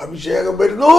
അഭിഷേകം വരുന്നു.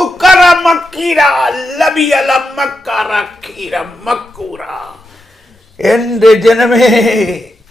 എന്റെ ജനമേ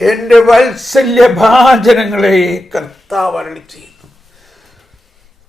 എന്റെ വത്സല്യ ഭാചനങ്ങളെ കർത്താവ് അരുളി ചെയ്യുന്നു.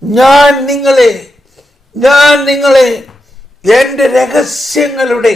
ഞാൻ നിങ്ങളെ ഞാൻ നിങ്ങളെ എന്റെ രഹസ്യങ്ങളുടെ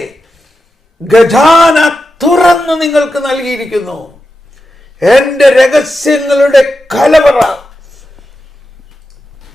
ഗജാന തുറന്ന് നിങ്ങൾക്ക് നൽകിയിരിക്കുന്നു. എന്റെ രഹസ്യങ്ങളുടെ കലവറ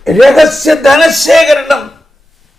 രഹസ്യ ധനശേഖരണം.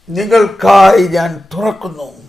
നിങ്ങൾക്കായി ഞാൻ തുറക്കുന്നു.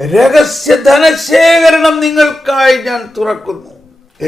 രഹസ്യ ധനശേഖരണം നിങ്ങൾക്കായി ഞാൻ തുറക്കുന്നു.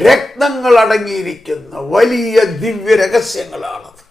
രക്തങ്ങൾ അടങ്ങിയിരിക്കുന്ന വലിയ ദിവ്യ രഹസ്യങ്ങളാണത്.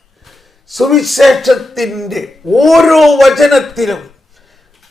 സുവിശേഷത്തിന്റെ ഓരോ വചനത്തിലും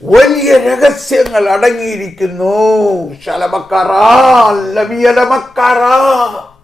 വലിയ രഹസ്യങ്ങൾ അടങ്ങിയിരിക്കുന്നു. ശലമക്കാറാ ലവിയലമക്കാറാ.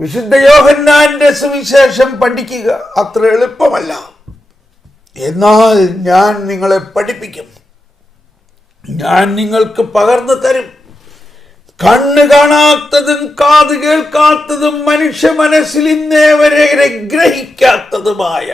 വിശുദ്ധ യോഹന്നാന്റെ സുവിശേഷം പഠിക്കുക അത്ര എളുപ്പമല്ല. എന്നാൽ ഞാൻ നിങ്ങളെ പഠിപ്പിക്കും. ഞാൻ നിങ്ങൾക്ക് പകർന്നു തരും. കണ്ണ് കാണാത്തതും കാത് കേൾക്കാത്തതും മനുഷ്യ മനസ്സിൽ ഇന്നേ വരെ ഗ്രഹിക്കാത്തതുമായ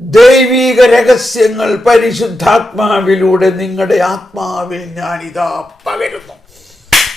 ദൈവീക രഹസ്യങ്ങൾ പരിശുദ്ധാത്മാവിലൂടെ നിങ്ങളുടെ ആത്മാവിൽ ഞാൻ ഇതാ പകരുന്നു.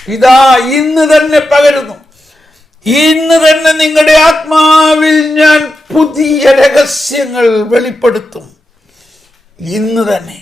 ഇതാ ഇന്ന് തന്നെ പകരുന്നു. ഇന്ന് തന്നെ നിങ്ങളുടെ ആത്മാവിൽ ഞാൻ പുതിയ രഹസ്യങ്ങൾ വെളിപ്പെടുത്തും. ഇന്ന് തന്നെ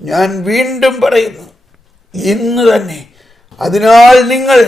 ഞാൻ വീണ്ടും പറയുന്നു ഇന്ന് തന്നെ അതിനാൽ നിങ്ങൾ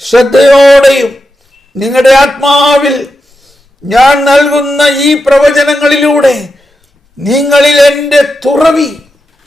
ശ്രദ്ധയോടെയും നിങ്ങളുടെ ആത്മാവിൽ ഞാൻ നൽകുന്ന ഈ പ്രവചനങ്ങളിലൂടെ നിങ്ങളിൽ എന്റെ തുറവി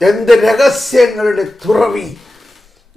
എന്റെ രഹസ്യങ്ങളുടെ തുറവി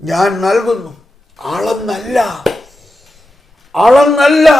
ഞാൻ നൽകുന്നു. അളന്നല്ല അളന്നല്ല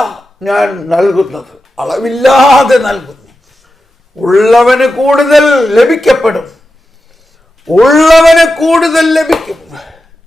ഞാൻ നൽകുന്നത്. അളവില്ലാതെ നൽകുന്നു. ഉള്ളവന് കൂടുതൽ ലഭിക്കപ്പെടും. ഉള്ളവന് കൂടുതൽ ലഭിക്കും.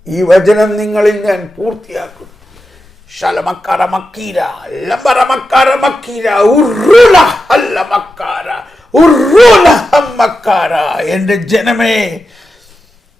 ഈ വചനം നിങ്ങളിൽ ഞാൻ പൂർത്തിയാക്കും എന്റെ ജനമേ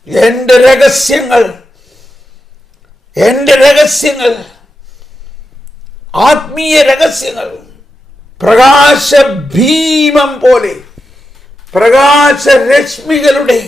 എന്റെ രഹസ്യങ്ങൾ എന്റെ രഹസ്യങ്ങൾ ആത്മീയ രഹസ്യങ്ങൾ. പ്രകാശ ഭീമം പോലെ പ്രകാശ രശ്മികളുടെ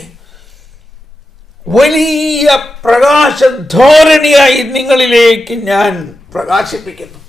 വലിയ പ്രകാശ ധോരണിയായി നിങ്ങളിലേക്ക് ഞാൻ പ്രകാശിപ്പിക്കുന്നു.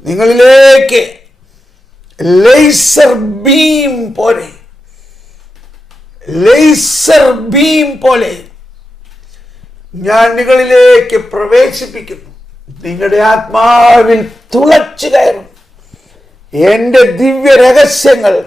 നിങ്ങളിലേക്ക് ലേസർ ബീം പോലെ ലേസർ ബീം പോലെ ഞാൻ നിങ്ങളിലേക്ക് പ്രവേശിപ്പിക്കുന്നു. നിങ്ങളുടെ ആത്മാവിൽ തുളച്ചു കയറും. എന്റെ ദിവ്യ രഹസ്യങ്ങൾ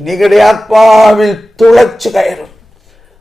നിങ്ങളുടെ ആത്മാവിൽ തുളച്ചു കയറും.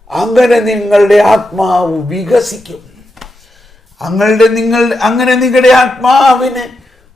അങ്ങനെ നിങ്ങളുടെ ആത്മാവ് വികസിക്കും. അങ്ങനെ നിങ്ങൾ അങ്ങനെ നിങ്ങളുടെ ആത്മാവിന്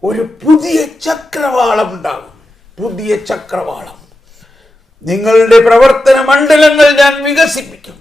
ഒരു പുതിയ ചക്രവാളം ഉണ്ടാകും. പുതിയ ചക്രവാളം. നിങ്ങളുടെ പ്രവർത്തന മണ്ഡലങ്ങൾ ഞാൻ വികസിപ്പിക്കും.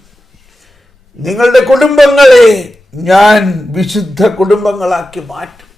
നിങ്ങളുടെ കുടുംബങ്ങളെ ഞാൻ വിശുദ്ധ കുടുംബങ്ങളാക്കി മാറ്റും.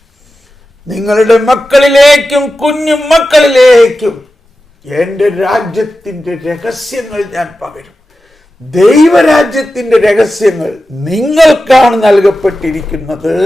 നിങ്ങളുടെ മക്കളിലേക്കും കുഞ്ഞു മക്കളിലേക്കും എന്റെ രാജ്യത്തിന്റെ രഹസ്യങ്ങൾ ഞാൻ പകരും. ദൈവരാജ്യത്തിന്റെ രഹസ്യങ്ങൾ നിങ്ങൾക്കാണ് നൽകപ്പെട്ടിരിക്കുന്നത്.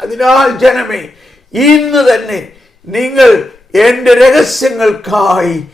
അതിനാൽ ജനമേ ഇന്ന് തന്നെ നിങ്ങൾ എന്റെ രഹസ്യങ്ങൾക്കായി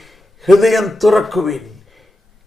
ഹൃദയം തുറക്കുവിൻ.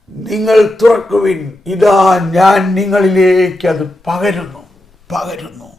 നിങ്ങൾ തുറക്കുവിൻ. ഇതാ ഞാൻ നിങ്ങളിലേക്ക് അത് പകരുന്നു പകരുന്നു.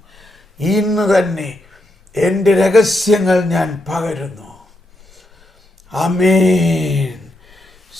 ഇന്ന് തന്നെ എന്റെ രഹസ്യങ്ങൾ ഞാൻ പകരുന്നു. അമേൻ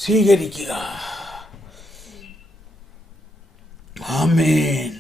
സ്വീകരിക്കുക. ആമേൻ.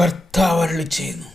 കർത്താവ് അരളി ചെയ്യുന്നു.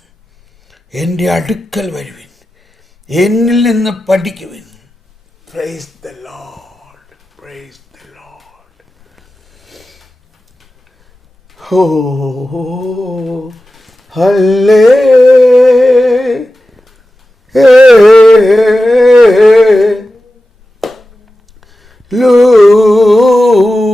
എന്റെ അടുക്കൽ വരുവിൻ. എന്നിൽ നിന്ന് പഠിക്കുവിൻ. Praise the Lord. Praise the Lord. Oh, hallelujah.